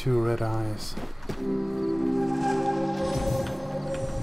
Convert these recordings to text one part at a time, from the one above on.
two red eyes.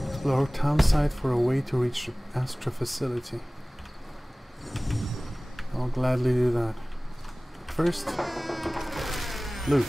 Explore town site for a way to reach the Astra facility. I'll gladly do that. First, loot.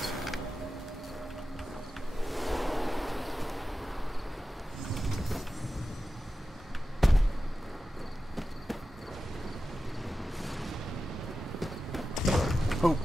Oh.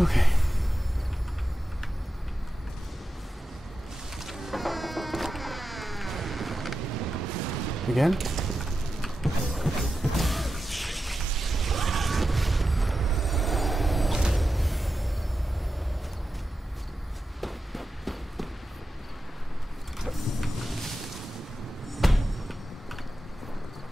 Okay. Again?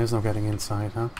There's no getting inside, huh?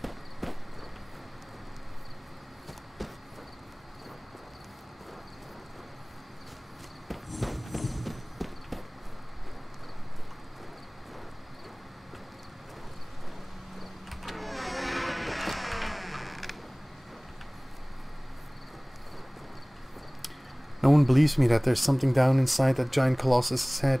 No one believes me that there's something down inside that giant colossus's head.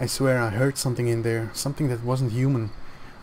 I swear I heard something in there, something that wasn't human.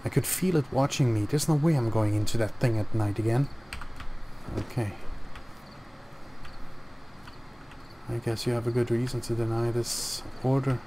I could feel it watching me. There's no way I'm going into that thing at night again. Okay. I guess you have a good reason to deny this order.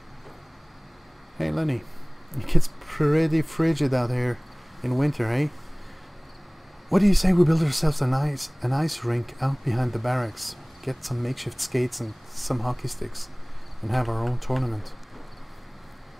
Hey Lenny, it gets pretty frigid out here in winter, eh? What do you say we build ourselves an ice, an ice rink out behind the barracks? Get some makeshift skates and some hockey sticks and have our own tournament.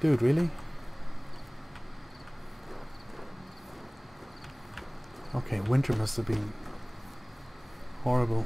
Dude, really? Okay, winter must have been horrible.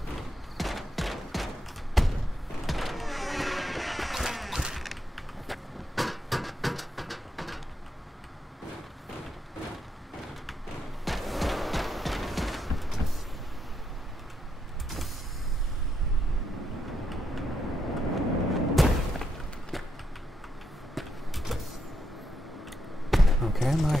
Okay, my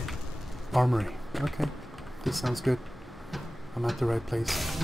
armory. Okay, this sounds good. I'm at the right place.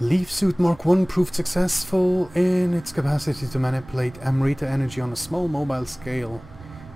Leaf Suit Mark 1 proved successful in its capacity to manipulate Amrita energy on a small mobile scale.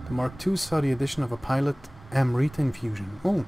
The Mark II saw the addition of a pilot Amrita infusion. Oh!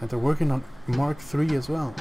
And they're working on Mark III as well.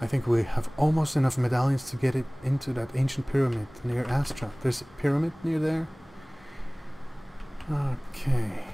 I think we have almost enough medallions to get it into that ancient pyramid near Astra. There's a pyramid near there. Okay.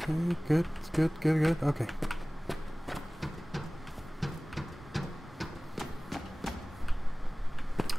Okay, good, good, good, good. Okay.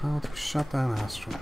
How to shut down Astra.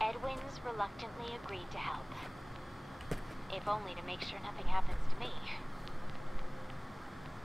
Edwin's reluctantly agreed to help. If only to make sure nothing happens to me.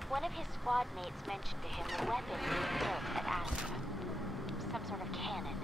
One of his squad mates mentioned to him a weapon being built at Astra. Some sort of cannon.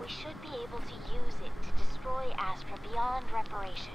We should be able to use it to destroy Astra beyond reparation.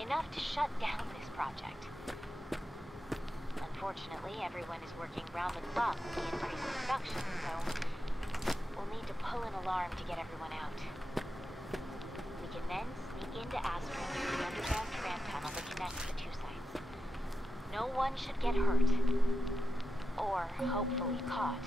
Enough to shut down this project. Unfortunately, everyone is working round the clock with the increase in production, so we'll need to pull an alarm to get everyone out. We can then sneak into Astra through the underground tram tunnel that connects the two sites. No one should get hurt. Or, hopefully, caught.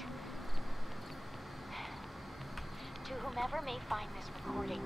To whomever may find this recording,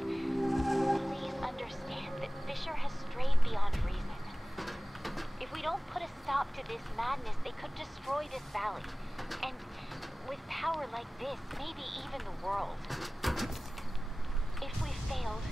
please understand that Fisher has strayed beyond reason. We don't put a stop to this madness, they could destroy this valley. And with power like this, maybe even the world. If we failed,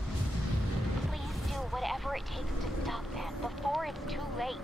please do whatever it takes to stop them before it's too late.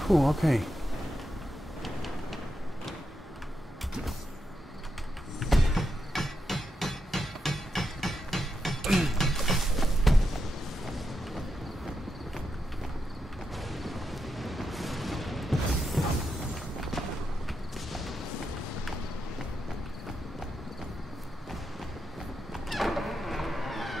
Cool, okay.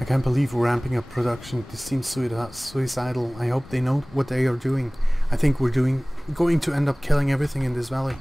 I believe we're ramping up production. This seems uh, suicidal. I hope they know what they are doing. I think we're doing going to end up killing everything in this valley.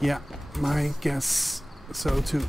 Yeah, my guess so too.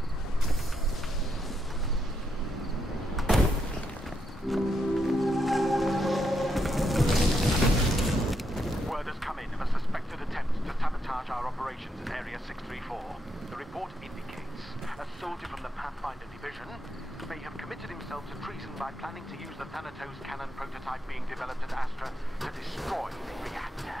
May have committed himself to treason by planning to use the Thanatos cannon prototype being developed at Astra to destroy the reactor.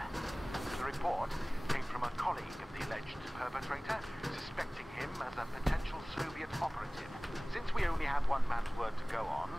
The report came from a colleague of the alleged perpetrator, suspecting him as a potential Soviet operative. Since we only have one man's word to go on,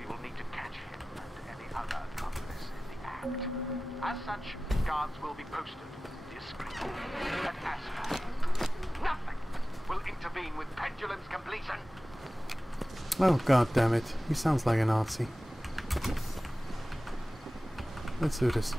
we will need to catch him and any other accomplice in the act. As such, guards will be posted discreetly at Astra. Nothing will intervene with Pendulum's completion. Oh god damn it. He sounds like a Nazi. Let's do this.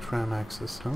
Tram access, huh?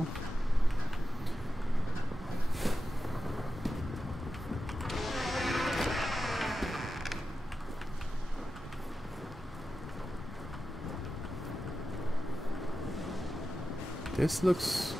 This looks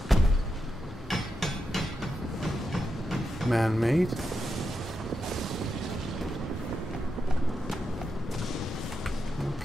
man-made.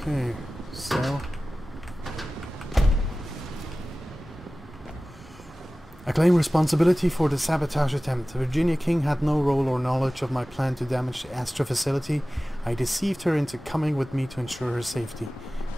Okay, so I claim responsibility for the sabotage attempt. Virginia King had no role or knowledge of my plan to damage the Astra facility. I deceived her into coming with me to ensure her safety.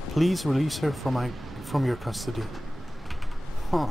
Please release her from my from your custody. Huh.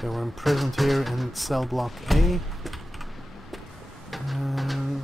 They were imprisoned here in cell block A. And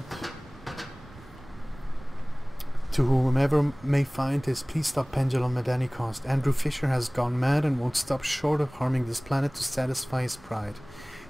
to whomever may find this, please stop Pendulum at any cost. Andrew Fisher has gone mad and won't stop short of harming this planet to satisfy his pride.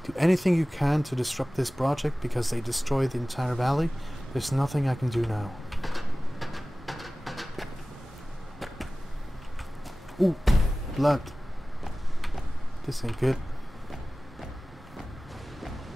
Do anything you can to disrupt this project because they destroyed the entire valley. There's nothing I can do now. Ooh, blood. This ain't good.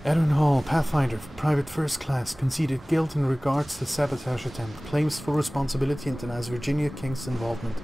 Edwin Hall, Pathfinder, Private First Class, conceded guilt in regards to sabotage attempt, claims full responsibility and denies Virginia King's involvement,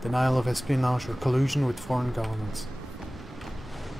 denial of espionage or collusion with foreign governments.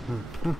Hmm.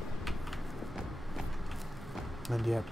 And yet,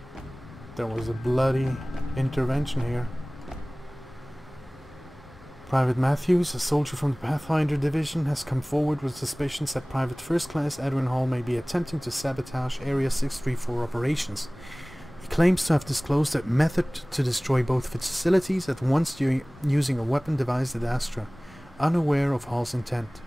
there was a bloody intervention here. Private Matthews, a soldier from the Pathfinder Division, has come forward with suspicions that Private First Class Edwin Hall may be attempting to sabotage Area 634 operations. He claims to have disclosed a method to destroy both facilities at once using a weapon devised at Astra, unaware of Hall's intent.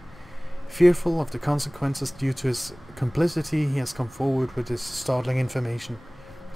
Fearful of the consequences due to his complicity, he has come forward with this startling information.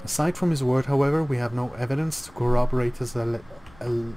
Aside from his word, however, we have no evidence to corroborate his alle- al-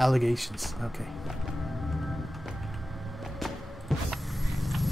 allegations. Okay.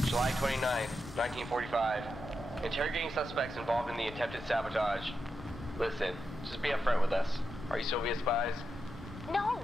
July 29, 1945. Interrogating suspects involved in the attempted sabotage. Listen, just be upfront with us. Are you Soviet spies? No!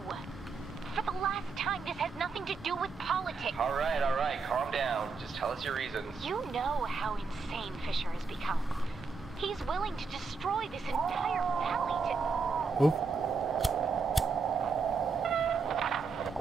For the last time, this has nothing to do with politics. Alright, alright, calm down. Just tell us your reasons. You know how insane Fisher has become. He's willing to destroy this entire valley to... Oh,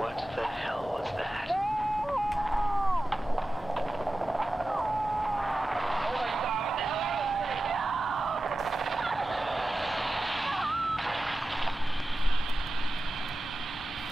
What the hell was that?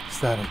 static.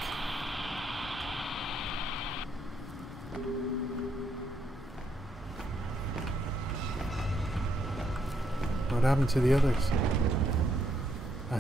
What happened to the others?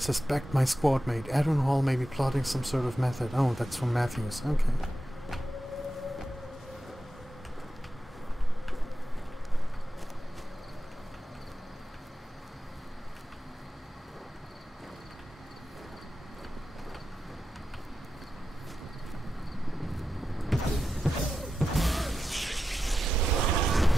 I suspect my squad mate, Edwin Hall, may be plotting some sort of method. Oh, that's from Matthews. Okay.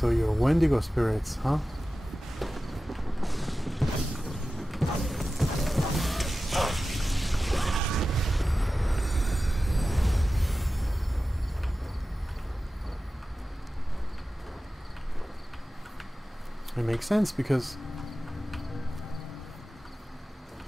So you're Wendigo spirits, huh? Makes sense because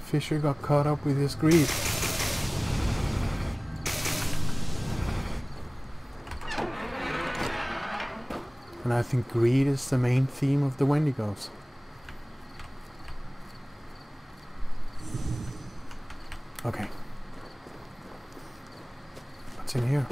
Fisher got caught up with his greed. And I think greed is the main theme of the Wendigos. Okay. What's in here?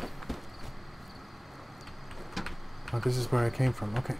Oh, this is where I came from. Okay.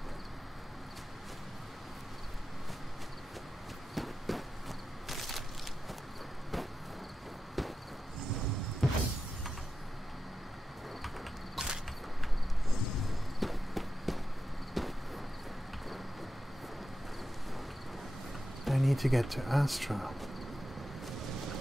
I to get to Astra.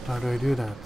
How do I do that?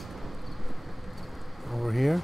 Over here?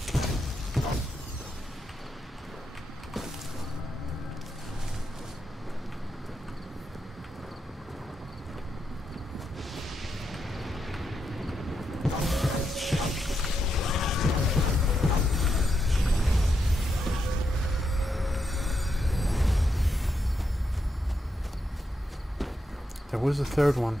There the third one.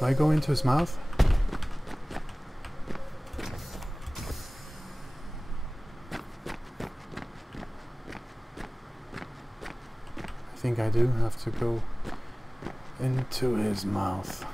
Do I go into his mouth? I think I do have to go into his mouth.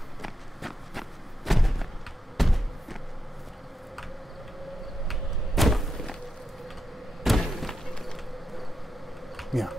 Yeah.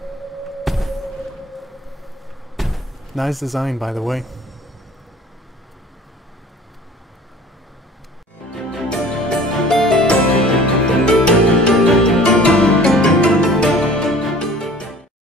Nice design, by the way.